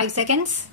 5 seconds.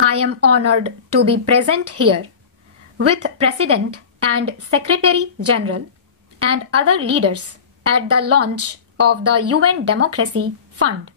I am honored to be present here with President and Secretary General and other leaders at the launch of the UN Democracy Fund.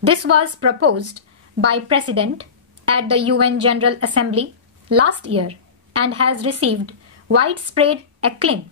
This was proposed by President at the UN General Assembly last year and has received widespread acclaim.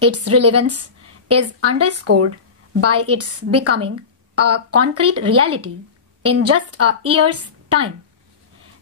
Its relevance is underscored by its becoming a concrete reality in just a year's time.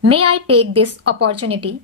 May I take this opportunity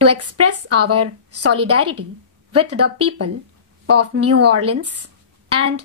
to express our solidarity with the people of New Orleans and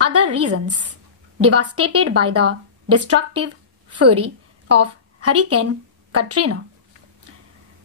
other regions devastated by the destructive fury of Hurricane Katrina.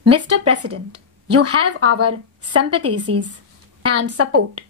Mr. President, you have our sympathies and support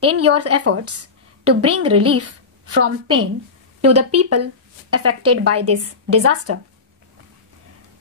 in your efforts to bring relief from pain to the people affected by this disaster.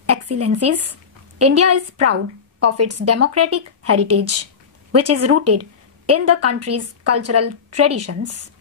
Excellencies, India is proud of its democratic heritage, which is rooted in the country's cultural traditions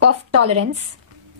of tolerance,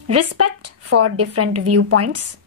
respect for different viewpoints,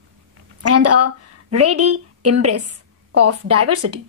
and a ready embrace of diversity.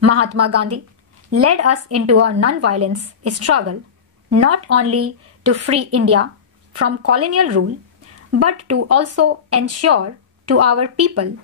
Mahatma Gandhi led us into a non-violence struggle not only to free India from colonial rule but to also ensure to our people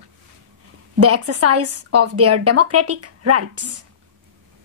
the exercise of their democratic rights.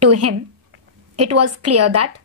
To him, it was clear that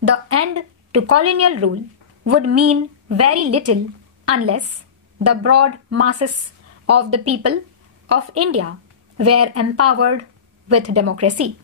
the end to colonial rule would mean very little unless the broad masses of the people of India were empowered with democracy.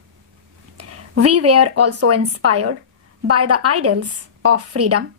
We were also inspired by the ideals of freedom,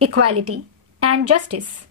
equality, and justice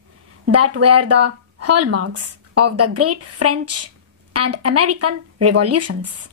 that were the hallmarks of the great French and American revolutions.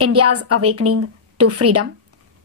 India's awakening to freedom,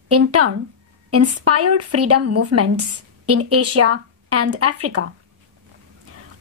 in turn, inspired freedom movements in Asia and Africa.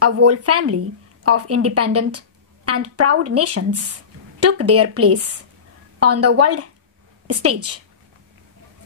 A whole family of independent and proud nations took their place on the world stage.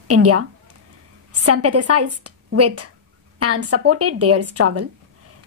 India sympathized with and supported their struggle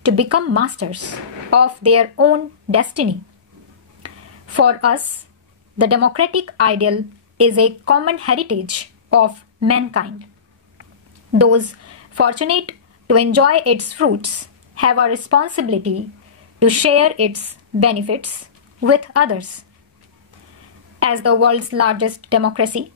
to become masters of their own destiny. For us, the democratic ideal is a common heritage of mankind. Those fortunate to enjoy its fruits have a responsibility to share its benefits with others. As the world's largest democracy,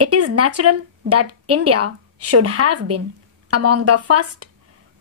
it is natural that India should have been among the first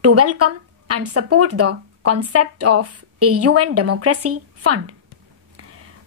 to welcome and support the concept of a UN Democracy Fund.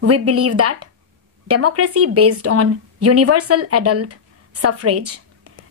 We believe that democracy based on universal adult suffrage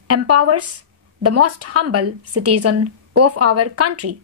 empowers the most humble citizen of our country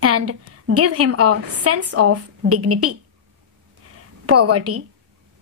and give him a sense of dignity. Poverty,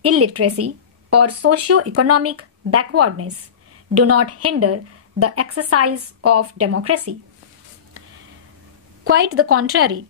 illiteracy, or socio-economic backwardness do not hinder the exercise of democracy. Quite the contrary,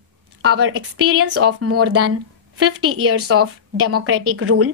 our experience of more than 50 years of democratic rule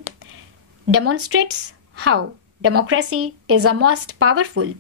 demonstrates how democracy is a most powerful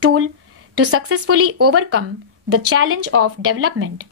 tool to successfully overcome the challenge of development.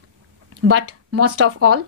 But most of all,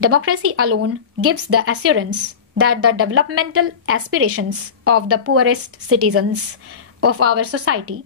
democracy alone gives the assurance that the developmental aspirations of the poorest citizens of our society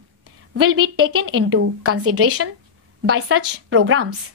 will be taken into consideration by such programs.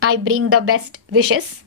I bring the best wishes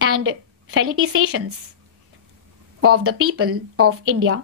and felicitations of the people of India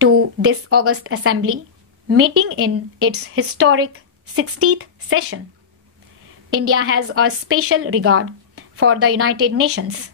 to this August Assembly meeting in its historic 60th session. India has a special regard for the United Nations.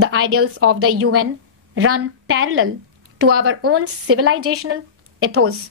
The ideals of the UN run parallel to our own civilizational ethos.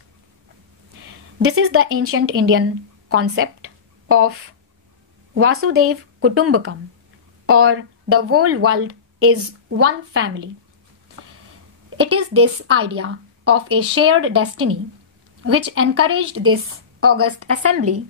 This is the ancient Indian concept of Vasudhaiva Kutumbakam or the whole world is one family. It is this idea of a shared destiny which encouraged this August Assembly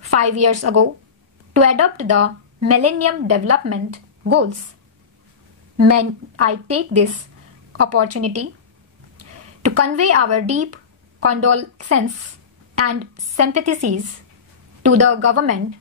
five years ago to adopt the Millennium Development Goals. I take this opportunity to convey our deep condolences and sympathies to the government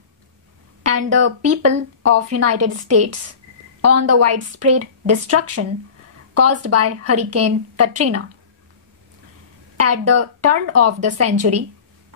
and the people of United States on the widespread destruction caused by Hurricane Katrina. At the turn of the century,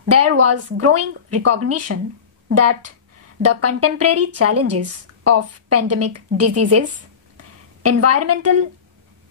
there was growing recognition that the contemporary challenges of pandemic diseases, environmental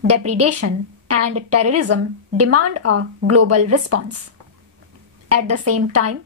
depredation, and terrorism demand a global response. At the same time,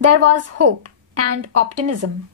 there was hope and optimism.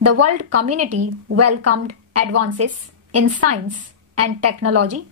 The world community welcomed advances in science and technology,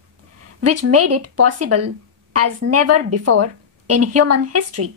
which made it possible as never before in human history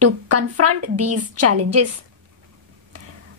to confront these challenges.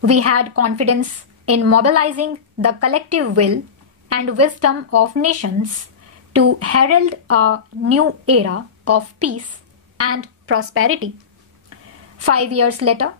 We had confidence in mobilizing the collective will and wisdom of nations to herald a new era of peace and prosperity. Five years later,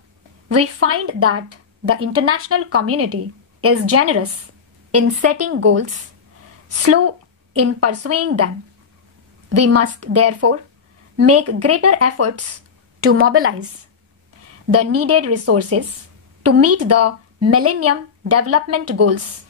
we find that the international community is generous in setting goals, slow in pursuing them. We must therefore make greater efforts to mobilize the needed resources to meet the Millennium Development Goals.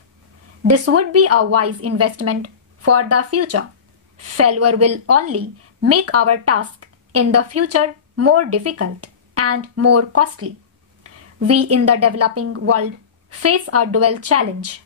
This would be a wise investment for the future. Failure will only make our task in the future more difficult and more costly. We in the developing world face a dual challenge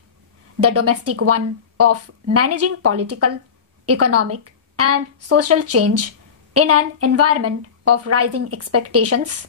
the domestic one of managing political, economic, and social change in an environment of rising expectations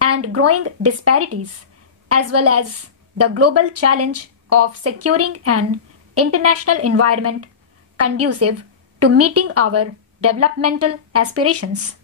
and growing disparities, as well as the global challenge of securing an international environment conducive to meeting our developmental aspirations.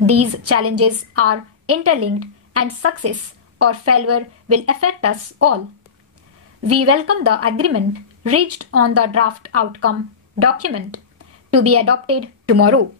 These challenges are interlinked, and success or failure will affect us all. We welcome the agreement reached on the draft outcome document to be adopted tomorrow.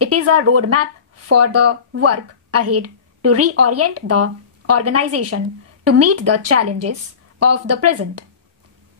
It is a roadmap for the work ahead to reorient the organization to meet the challenges of the present.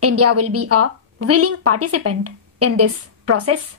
India will be a willing participant in this process.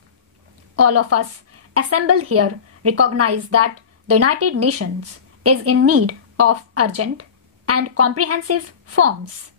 All of us assembled here recognize that the United Nations is in need of urgent and comprehensive forms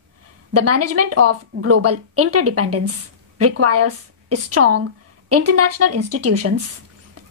the management of global interdependence requires strong international institutions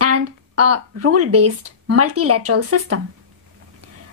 and a rule based multilateral system.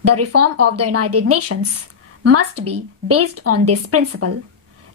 The reform of the United Nations must be based on this principle.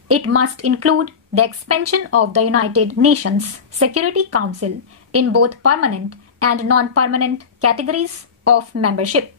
It must include the expansion of the United Nations Security Council in both permanent and non permanent categories of membership.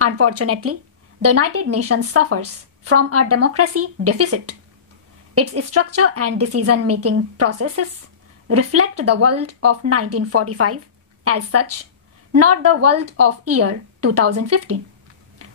Unfortunately, the United Nations suffers from a democracy deficit. Its structure and decision making processes reflect the world of 1945 as such, not the world of year 2015.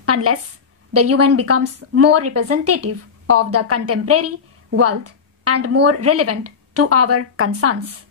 Unless the UN becomes more representative of the contemporary world and more relevant to our concerns.